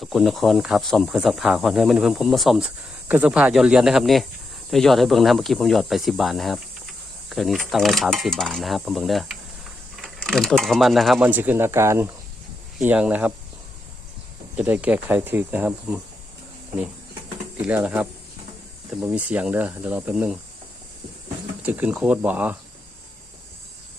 สกุลนครครับซ่อมเครื่องซักผ้าก่อนเลยมันเพิ่นผมมาซ่อมเครื่องซักผ้ายอดเรียญนะครับนี่เดี๋ยอดให้เบิ่งนะครับเมื่อกี้ผมยอดไปสิบบาทนะครับเครื่องนี้ตั้งไว้สามสิบบาทนะครับผมเบิ่งเด้อเริ่มต้นของมันนะครับ มันจะขึ้นอาการยังนะครับ จะได้แก้ไขถึกนะครับผมนี่ติดแล้วนะครับ แต่บ่มีเสียงเด้อเดี๋ยวรอแป๊บหนึงจะขึ้นโคดบ่อ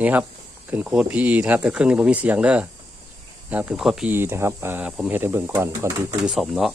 นี่ครับขึ้นโค้ด PE นะครับ แต่เครื่องนี้บ่มีเสียงเด้อ นะครับเป็นข้อพีนะครับอ่าผมเห็นในเบื้องก่อนก่อนที่ผู้จะสมเนาะ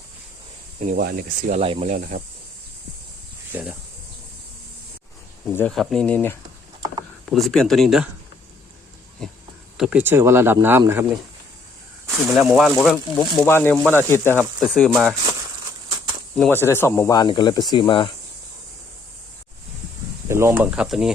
นี่ว่าอันนี่ก็เสื้ออะไรมาแล้วนะครับ เดี๋ยวเด้อนี่เด้อครับนี่นี่เนี่ยผมจะเปลี่ยนตัวนี้เด้อตัวเพชเชอร์ว่าระดับน้ำนะครับนี่ซื้อมาแล้วเมื่อวานผมเป็นเมื่อวานเนี่ยวันอาทิตย์นะครับ ไปซื้อมานึกว่าจะได้ซ่อมเมื่อวานนี่ก็เลยไปซื้อมาเดี๋ยวลองบิ่งครับตัวนี้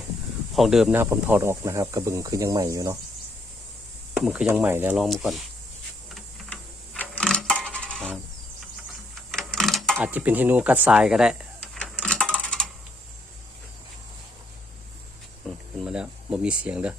ของเดิมนะครับ ผมถอดออกนะครับกระเบึงคือยังใหม่อยู่เนาะมันคือยังใหม่แล้วลองมาก่อนนะครับ อาจจะเป็นเทนูกัดทรายก็ได้มขึ้นมาแล้วบ่มีเสียงเด้อ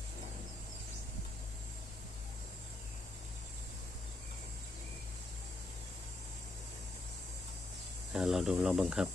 เราดูลองเบังครับ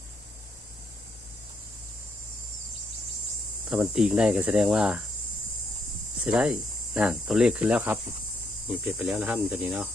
ถ้ามันตีกได้ก็แสดงว่าเสียได้นั่นตัวเลขขึ้นแล้วครับนี่เปลี่ยนไปแล้วนะครับตัวนี้เนาะ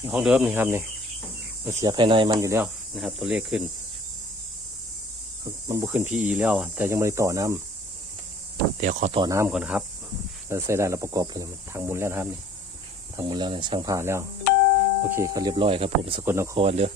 นี่ของเดิมนี่ครับนี่มันเสียภายในมันอยู่แล้ว นะครับ ตัวเลขขึ้น มันบุขึ้น PE แล้ว แต่ยังไม่ได้ต่อน้ำเดี๋ยวขอต่อน้ำก่อนครับแล้วใส่ได้เราประกอบเลยทางบุญแล้วครับนี่ทางบุญแล้วเนี่ยช่างผ้าแล้ว โอเคก็เรียบร้อยครับ ผมสกลนครเด้อ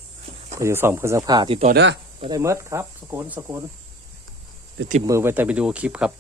เพื่อจะส่อมเครื่องซักผ้าติดต่อเด้อไปได้เมดครับ สกลสกลเดี๋ยวติดมือไว้แต่ไปดูคลิปครับ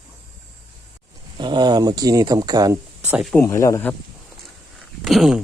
อ่าเมื่อกี้นี่ทำการใส่ปุ่มให้แล้วนะครับ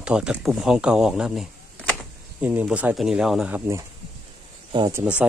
ถอดจากปุ่มของเก่าออกนะครับนี่นี่นี่บใส่ตัวนี้แล้วนะครับนี่ จะมาใส่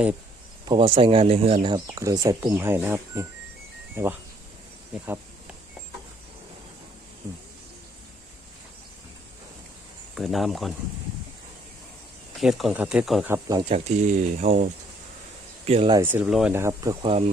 เพราะว่าใส่งานในเฮือนนะครับ ก็เลยใส่ปุ่มให้นะครับ นี่เห็นปะนี่ครับ เปิดน้ำก่อน เทสก่อนครับ เทสก่อนครับ หลังจากที่เราเปลี่ยนไหล่เสร็จเรียบร้อยนะครับ เพื่อความ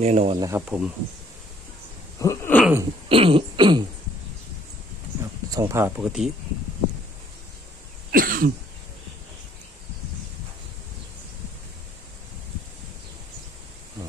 แน่นอนนะครับ ผมสองผ่าปกติ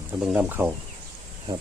ถ้าเบิ่งน้ำเขาครับ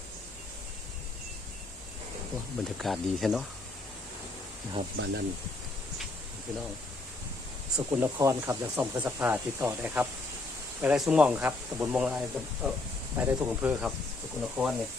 บรรยากาศดีแค่เนาะนะครับบ้านนั้นพี่น้องสกุลนครครับอยากซ่อมเครื่องซักผ้าติดต่อได้ครับ ไปได้สุมองครับตำบลมองลายไปได้ทุกอำเภอครับ สกุลนครเนี่ย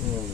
อืม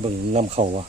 เบิ่งน้ำเขาวะ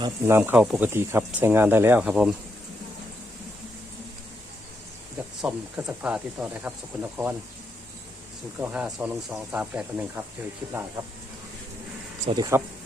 ครับน้ำเข้าปกติครับ ใช้งานได้แล้วครับผมอยากซ่อมเครื่องซักผ้าติดต่อได้ครับสกลนคร0 9 5 2 2 2 3 8 1ครับเจอคลิปหน้าครับ สวัสดีครับ